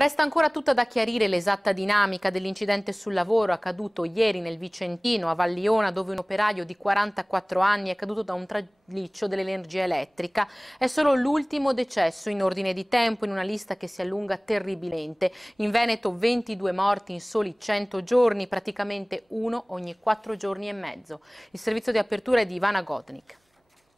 Resta ancora tutta da chiarire l'esatta dinamica dell'incidente sul lavoro accaduto ieri nel Vicentino a Valliona dove un operaio di 44 anni è caduto da un traliccio dell'energia elettrica. È solo l'ultimo decesso in ordine di tempo in una lista che si allunga terribilmente. In Veneto 22 morti in soli 100 giorni, praticamente uno ogni 4 giorni e mezzo. Il servizio di apertura è di Ivana Godnik.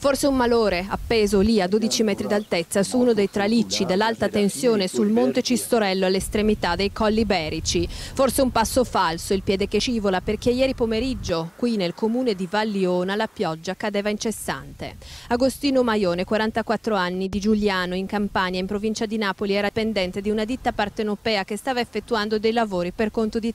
Forse un malore appeso lì a 12 metri d'altezza su uno dei tralicci dell'alta tensione sul monte Cistorello all'estremità dei colli berici. Forse un passo falso, il piede che scivola perché ieri pomeriggio qui nel comune di Valliona la pioggia cadeva incessante. Agostino Maione, 44 anni, di Giuliano in Campania in provincia di Napoli era dipendente di una ditta partenopea che stava effettuando dei lavori per conto di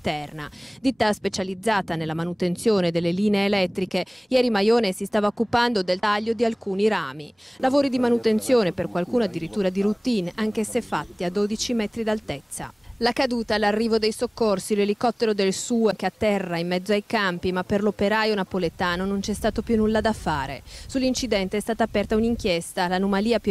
Terna. Ditta specializzata nella manutenzione delle linee elettriche. Ieri Maione si stava occupando del taglio taglio di alcuni rami. Lavori di manutenzione, per qualcuno addirittura di routine, anche se fatti a 12 metri d'altezza. La caduta, l'arrivo dei soccorsi, l'elicottero del SUE che atterra in mezzo ai campi, ma per l'operaio napoletano non c'è stato più nulla da fare. Sull'incidente è stata aperta un'inchiesta, l'anomalia più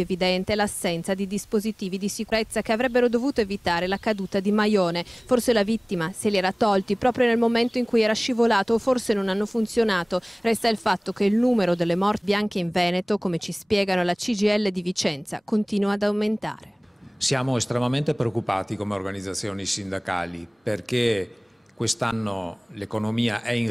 evidente è l'assenza di dispositivi di sicurezza che avrebbero dovuto evitare la caduta di Maione. Forse la vittima se li era tolti proprio nel momento in cui era scivolato o forse non hanno funzionato. Resta il fatto che il numero delle morti bianche in Veneto, come ci spiegano la CGL di Vicenza, continua ad aumentare. Siamo estremamente preoccupati come organizzazioni sindacali perché quest'anno l'economia è in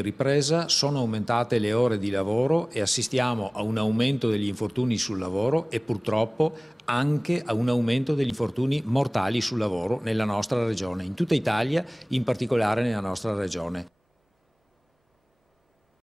ripresa, sono aumentate le ore di lavoro e assistiamo a un aumento degli infortuni sul lavoro e purtroppo anche a un aumento degli infortuni mortali sul lavoro nella nostra regione, in tutta Italia, in particolare nella nostra regione.